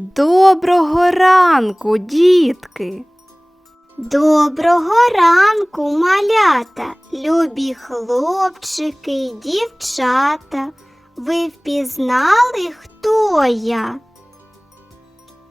Доброго ранку, дітки! Доброго ранку, малята, любі хлопчики й дівчата. Ви впізнали, хто я?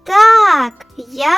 Так, я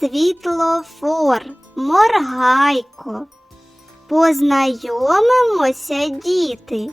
світлофор, моргайко. Познайомимося, діти.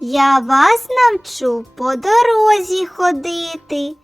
Я вас навчу по дорозі ходити.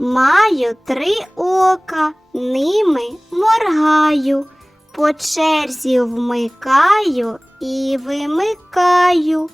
Маю три ока, ними моргаю, по черзі вмикаю і вимикаю.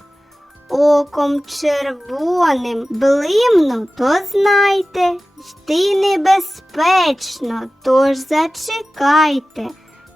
Оком червоним блимну, то знайте, йти небезпечно, тож зачекайте.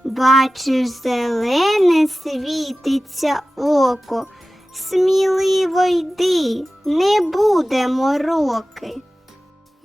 Бачиш, зелене світиться око, сміливо йди, не буде мороки.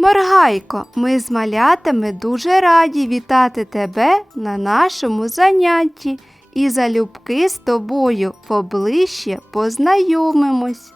Моргайко, ми з малятами дуже раді вітати тебе на нашому занятті і залюбки з тобою поближче познайомимось.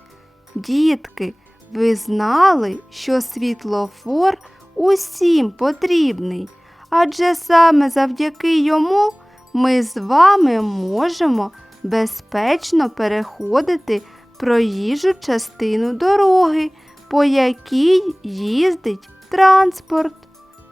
Дітки, ви знали, що світлофор усім потрібний, адже саме завдяки йому ми з вами можемо безпечно переходити проїжджу частину дороги, по якій їздить транспорт.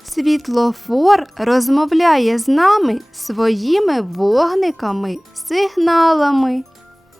Світлофор розмовляє з нами своїми вогниками, сигналами.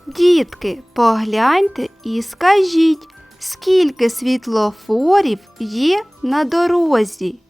Дітки, погляньте і скажіть, скільки світлофорів є на дорозі?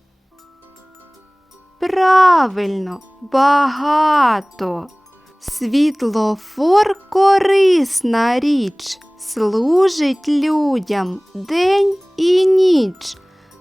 Правильно, багато. Світлофор корисна річ, служить людям день і ніч.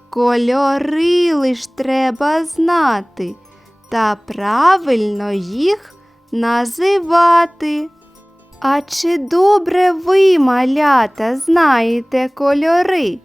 Кольори лиш треба знати та правильно їх називати. А чи добре ви, малята, знаєте кольори?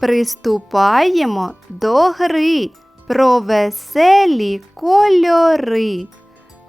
Приступаємо до гри про веселі кольори.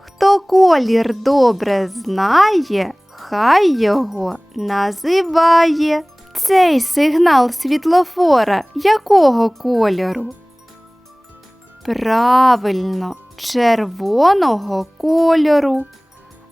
Хто колір добре знає, хай його називає. Цей сигнал світлофора якого кольору? Правильно, червоного кольору.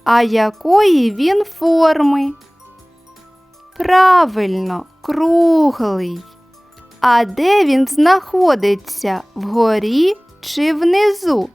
А якої він форми? Правильно, круглий. А де він знаходиться? Вгорі чи внизу?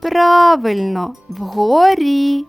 Правильно, вгорі.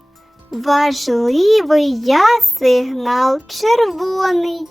Важливий я сигнал червоний,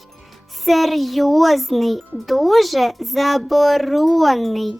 серйозний, дуже заборонний.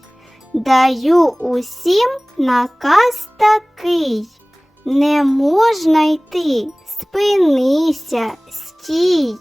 Даю усім наказ такий. Не можна йти, спинися, стій.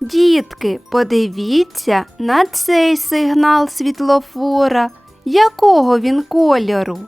Дітки, подивіться на цей сигнал світлофора. Якого він кольору?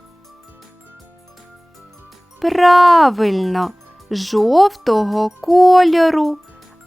Правильно, жовтого кольору.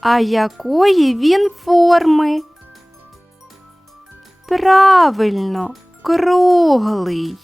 А якої він форми? Правильно, круглий.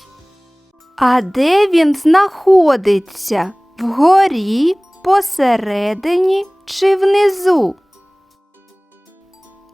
А де він знаходиться? Вгорі, посередині чи внизу?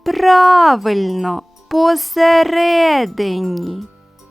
Правильно, посередині.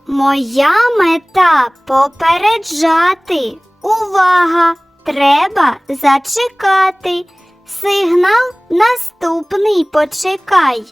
Моя мета попереджати. Увага! Треба зачекати. Сигнал наступний почекай.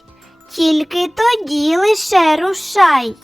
Тільки тоді лише рушай.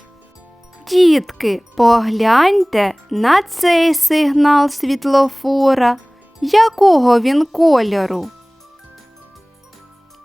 Дітки, погляньте на цей сигнал світлофора. Якого він кольору?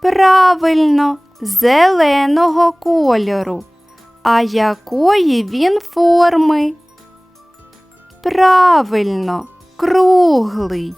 Правильно, зеленого кольору. А якої він форми? Правильно, круглий.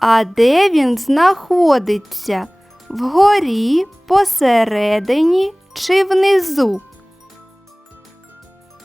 А де він знаходиться? Вгорі, посередині чи внизу?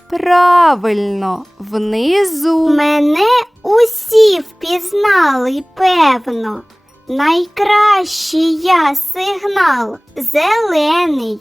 Правильно, внизу. Мене усі впізнали, певно. Найкращий я сигнал зелений.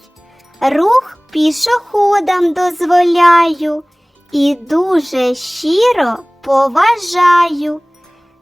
Рух пішоходам дозволяю і дуже щиро поважаю.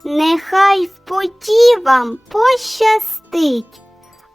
Нехай в путі вам пощастить.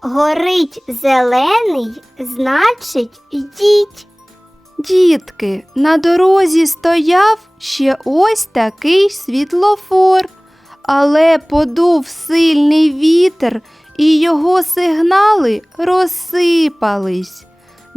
горить зелений, значить йдіть. Дітки, на дорозі стояв ще ось такий світлофор, але подув сильний вітер, і його сигнали розсипались.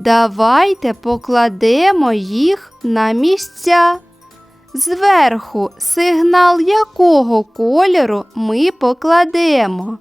Давайте покладемо їх на місця. Зверху сигнал якого кольору ми покладемо?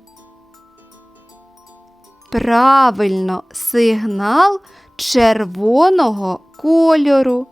Правильно, сигнал червоного кольору.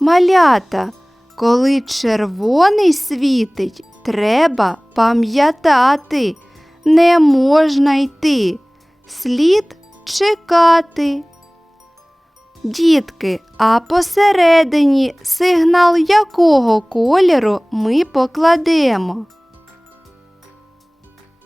Малята, коли червоний світить, треба пам'ятати, не можна йти, слід чекати. Дітки, а посередині сигнал якого кольору ми покладемо?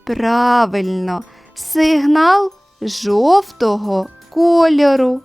Правильно, сигнал жовтого кольору.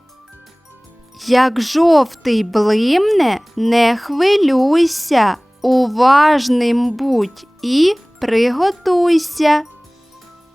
Як жовтий блимне, не хвилюйся, уважним будь і приготуйся.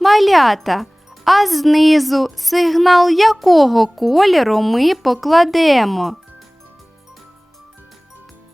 Малята, а знизу сигнал якого кольору ми покладемо?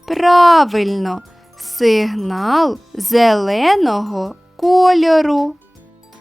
Правильно, сигнал зеленого кольору.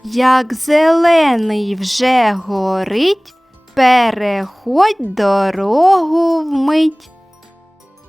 Як зелений вже горить, переходь дорогу вмить.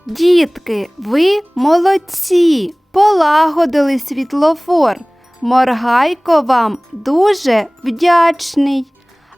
Дітки, ви молодці, полагодили світлофор. Моргайко вам дуже вдячний.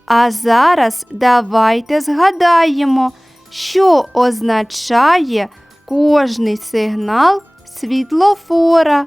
А зараз давайте згадаємо, що означає кожний сигнал світлофора.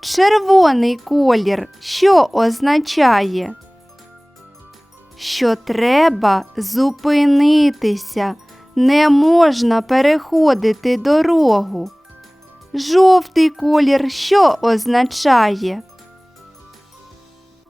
Червоний колір що означає? Що треба зупинитися, не можна переходити дорогу. Жовтий колір що означає?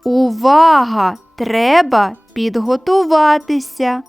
Увага! Треба підготуватися.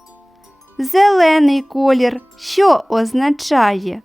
Зелений колір що означає?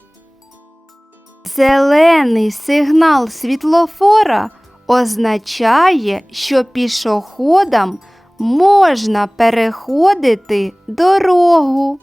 Зелений сигнал світлофора означає, що пішоходам можна переходити дорогу.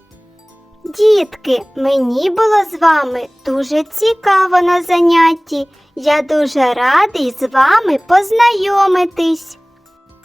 Дітки, мені було з вами дуже цікаво на занятті. Я дуже радий з вами познайомитись.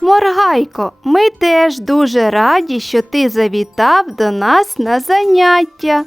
Моргайко, ми теж дуже раді, що ти завітав до нас на заняття.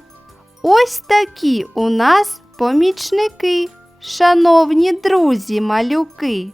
Ось такі у нас помічники, шановні друзі малюки.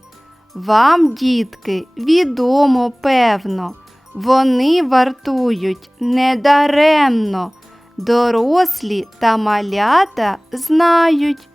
Вам, дітки, відомо певно, вони вартують недаремно. Дорослі та малята знають,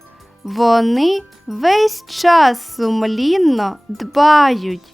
вони весь час сумлінно дбають,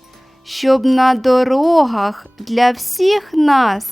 щоб на дорогах для всіх нас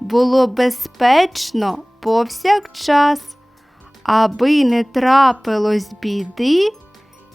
було безпечно повсякчас, аби не трапилось біди,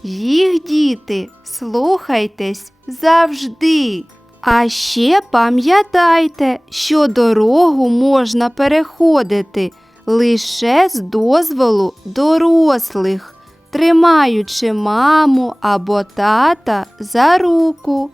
їх діти слухайтесь завжди. А ще пам'ятайте, що дорогу можна переходити лише з дозволу дорослих, тримаючи маму або тата за руку.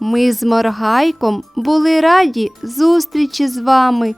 Ми з Моргайком були раді зустрічі з вами.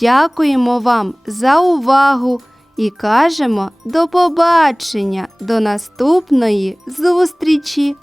Дякуємо вам за увагу і кажемо до побачення, до наступної зустрічі!